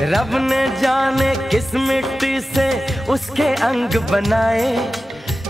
रब ने जाने किस मिट्टी से उसके अंग बनाए?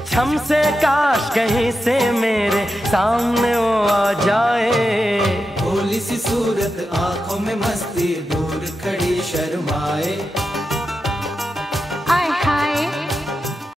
छम से काश कहीं से मेरे सामने वो आ जाए। भोली सी सूरत आँखों में मस्ती दूर खड़ी